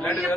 அங்கேயே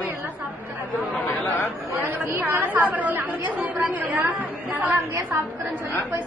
சொன்னா நாங்களாம் அங்கேயே சாப்பிட்டுக்கிறோம்னு சொல்லி போய்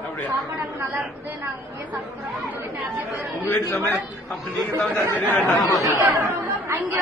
அப்படியா? சாப்பாடு அங்க நல்லா இருக்குது. நாங்க அங்கேயே சாப்பிட்டுக்கிறோம்னு சொல்லி நிறைய பேர் அங்க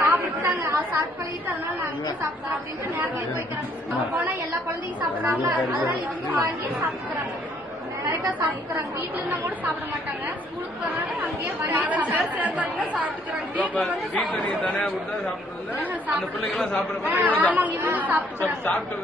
சாப்பிட்டாங்க. சாப்பிட்டு அதனால நான் அங்கேயே சாப்பிட்டேன் அப்படின்ட்டு நிறைய போய்க்கிறாங்க போனா எல்லா குழந்தையும் சாப்பிடுறாங்க. அதனால இவங்க வாங்கி சாப்பிட்டுக்கிறாங்க கரெக்டா சாப்பிட்டுக்கிறாங்க வீட்டுல இருந்தா கூட சாப்பிட மாட்டாங்க ஸ்கூலுக்கு போறாங்க அங்கேயே வாங்கி வீட்டுல நீங்க தனியா கொடுத்தா சாப்பிடுறது அந்த பிள்ளைங்க எல்லாம் சாப்பிடுற பிள்ளைங்க கூட ஆமாங்க இவங்க சாப்பிடு- சாப்பிட்டுக்கிறாங்க. சாப்பிட்ட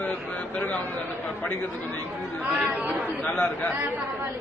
பிறகு அவங்க படிக்கிறது கொஞ்சம் நல்லா இருக்கா?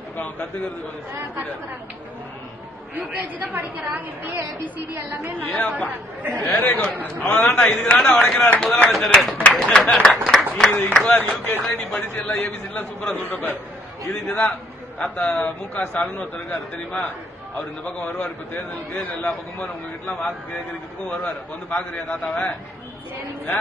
இப்ப அவங்க கத்துக்கிறது கொஞ்சம் வெரி குட் அவன்தான்டா இதுக்கு தான்டா உடைக்கிறார் முதலமைச்சர். நீ இப்போ யூகேஜி நீ படிச்சு எல்லாம் ஏபிசி எல்லாம் சூப்பரா சொல்ற பாரு. இதுக்குதான் மு க ஸ்டாலின் ஒருத்தர் இருக்காரு தெரியுமா? அவர் இந்த பக்கம் வருவார் இப்ப தேர்தலுக்கு எல்லா பக்கமும் உங்க கிட்ட எல்லாம் வாக்கு கேட்கறதுக்கும் வருவாரு. அப்ப வந்து பாக்குறியா தாத்தாவை? ஆ?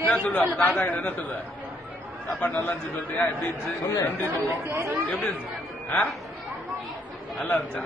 என்ன சொல்லுவா? அப்ப தாத்தா கிட்ட என்ன சொல்லுவ? சாப்பாடு நல்லா இருந்துச்சு சொல்றியா? எப்படி இருந்துச்சு? நன்றி சொல்லுவோம். எப்படி இருந்துச்சு? ஆ? நல்லா இருந்துச்சா?